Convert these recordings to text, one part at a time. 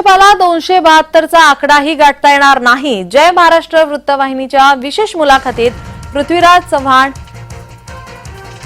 भाजपाला दोनशे बहात्तरचा आकडाही गाठता येणार नाही. जय महाराष्ट्र वृत्तवाहिनीच्या विशेष मुलाखतीत पृथ्वीराज चव्हाण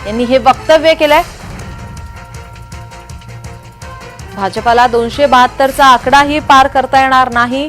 यांनी हे वक्तव्य केलंय. भाजपाला दोनशे बहात्तरचा आकडाही पार करता येणार नाही.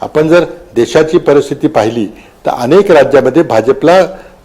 आपण जर देशाची परिस्थिती पाहिली तर अनेक राज्यामध्ये भाजपला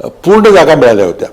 पूर्ण जागा मिळाल्या होत्या.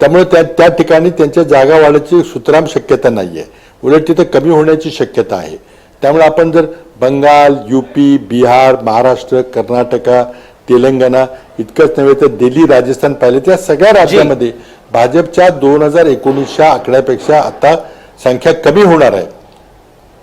त्यामुळे त्या त्या ठिकाणी त्यांच्या जागा वाढायची सुतराम शक्यता नाही आहे उलट तिथे कमी होण्याची शक्यता आहे. त्यामुळे आपण जर बंगाल युपी बिहार महाराष्ट्र कर्नाटका तेलंगणा इतकंच नव्हे तर दिल्ली राजस्थान पाहिले त्या सगळ्या राज्यामध्ये भाजपच्या दोन हजार एकोणीसच्या आकड्यापेक्षा आता संख्या कमी होणार आहे.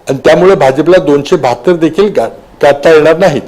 आणि त्यामुळे भाजपला दोनशे बहात्तर देखील गा- गाठता येणार नाहीत.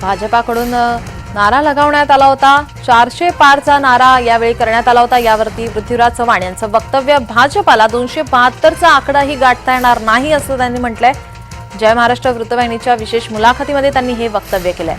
भाजपाकडून नारा लगावण्यात आला होता. चारशे पारचा नारा यावेळी करण्यात आला होता. यावरती पृथ्वीराज चव्हाण यांचं वक्तव्य भाजपाला दोनशे बहात्तरचा आकडाही गाठता येणार नाही असं त्यांनी म्हटलंय. जय महाराष्ट्र वृत्तवाहिनीच्या विशेष मुलाखतीमध्ये त्यांनी हे वक्तव्य केलंय.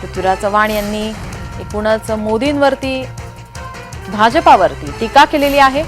पृथ्वीराज चव्हाण यांनी एकूणच मोदींवरती भाजपावरती टीका केलेली आहे.